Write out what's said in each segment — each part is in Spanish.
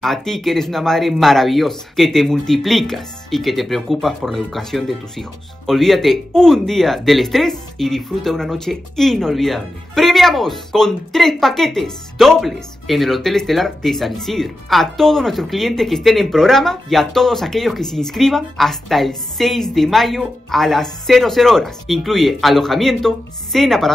A ti que eres una madre maravillosa, que te multiplicas y que te preocupas por la educación de tus hijos. Olvídate un día del estrés y disfruta una noche inolvidable. Premiamos con tres paquetes dobles en el Hotel Estelar de San Isidro. A todos nuestros clientes que estén en programa y a todos aquellos que se inscriban hasta el 6 de mayo a las 00 horas. Incluye alojamiento, cena para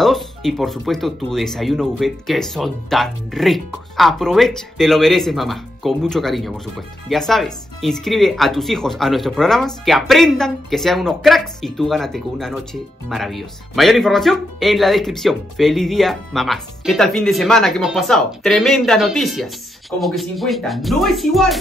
dos y por supuesto tu desayuno buffet que son tan ricos. Aprovecha, te lo mereces mamá con mucho cariño, por supuesto. Ya sabes, inscribe a tus hijos a nuestros programas, que aprendan, que sean unos cracks y tú gánate con una noche maravillosa. Mayor información en la descripción. Feliz día, mamás. ¿Qué tal fin de semana que hemos pasado? Tremendas noticias. Como que 50 no es igual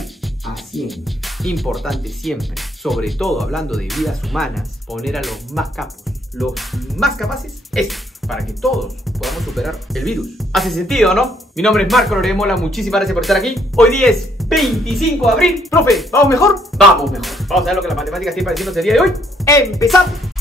a 100. Importante siempre, sobre todo hablando de vidas humanas, poner a los más capos, los más capaces, eso para que todos podamos superar el virus. ¿Hace sentido, no? Mi nombre es Marco Loremola, muchísimas gracias por estar aquí. Hoy día es 25 de abril. Profe, ¿vamos mejor? Vamos mejor. Vamos a ver lo que las matemáticas tienen para decirnos el día de hoy. ¡Empezamos!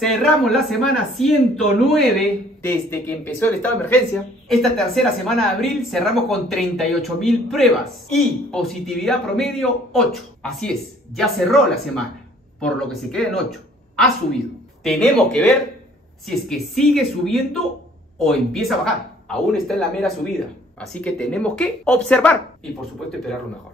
Cerramos la semana 109 desde que empezó el estado de emergencia. Esta tercera semana de abril cerramos con 38.000 pruebas y positividad promedio 8. Así es, ya cerró la semana, por lo que se queda en 8. Ha subido. Tenemos que ver si es que sigue subiendo o empieza a bajar. Aún está en la mera subida. Así que tenemos que observar y por supuesto esperar lo mejor.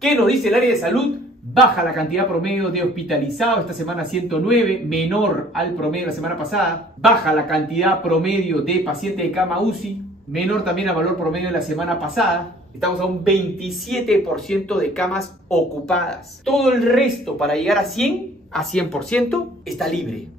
¿Qué nos dice el área de salud? Baja la cantidad promedio de hospitalizados esta semana 109, menor al promedio de la semana pasada. Baja la cantidad promedio de pacientes de cama UCI, menor también al valor promedio de la semana pasada. Estamos a un 27% de camas ocupadas. Todo el resto para llegar a 100, a 100%, está libre.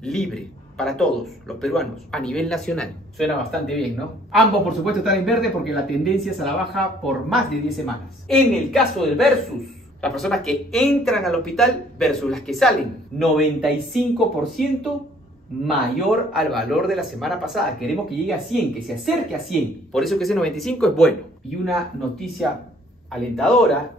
Libre para todos los peruanos a nivel nacional. Suena bastante bien, ¿no? Ambos, por supuesto, están en verde porque la tendencia es a la baja por más de 10 semanas. En el caso del versus, las personas que entran al hospital versus las que salen. 95% mayor al valor de la semana pasada. Queremos que llegue a 100, que se acerque a 100. Por eso que ese 95 es bueno. Y una noticia alentadora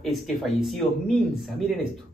es que fallecidos Minsa, miren esto.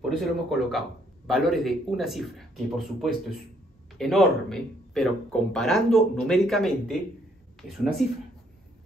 Por eso lo hemos colocado. Valores de una cifra, que por supuesto es enorme, pero comparando numéricamente es una cifra.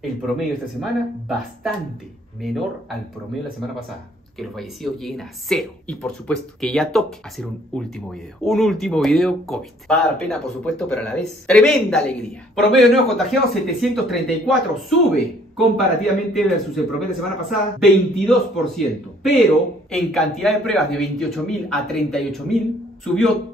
El promedio de esta semana bastante menor al promedio de la semana pasada que los fallecidos lleguen a cero. Y por supuesto, que ya toque hacer un último video. Un último video COVID. Va a dar pena, por supuesto, pero a la vez tremenda alegría. Promedio de nuevos contagiados 734, sube comparativamente versus el promedio de semana pasada 22%. Pero en cantidad de pruebas de 28.000 a 38.000 subió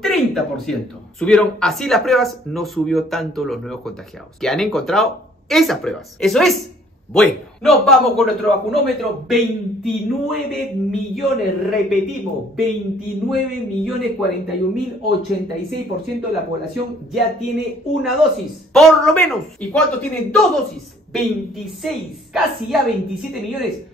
30%. Subieron así las pruebas, no subió tanto los nuevos contagiados. Que han encontrado esas pruebas. Eso es bueno, nos vamos con nuestro vacunómetro. 29 millones, repetimos, 29 millones 41 mil 86% de la población ya tiene una dosis. Por lo menos. ¿Y cuánto tiene dos dosis? 26, casi ya 27 millones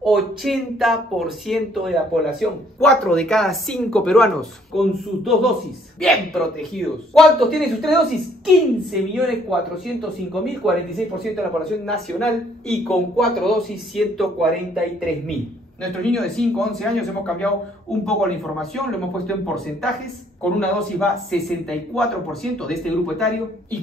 80% de la población, 4 de cada 5 peruanos con sus dos dosis, bien protegidos. ¿Cuántos tienen sus tres dosis? 15 millones 405 mil, 46% de la población nacional y con 4 dosis 143 mil. Nuestros niños de 5 11 años hemos cambiado un poco la información, lo hemos puesto en porcentajes. Con una dosis va 64% de este grupo etario y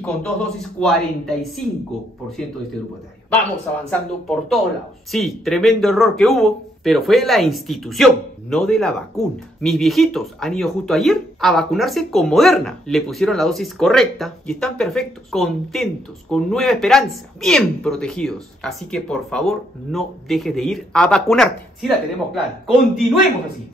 con dos dosis 45% de este grupo etario. Vamos avanzando por todos lados. Sí, tremendo error que hubo, pero fue la institución, no de la vacuna. Mis viejitos han ido justo ayer a vacunarse con Moderna. Le pusieron la dosis correcta y están perfectos, contentos, con nueva esperanza, bien protegidos. Así que por favor, no dejes de ir a vacunarte. Si la tenemos clara, continuemos así.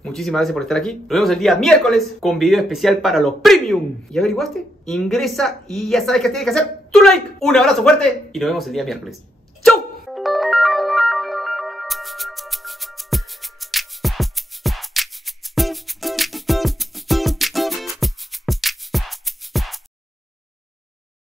Muchísimas gracias por estar aquí. Nos vemos el día miércoles con video especial para los premium. ¿Y averiguaste? Ingresa y ya sabes qué tienes que hacer. Tu like. Un abrazo fuerte y nos vemos el día miércoles.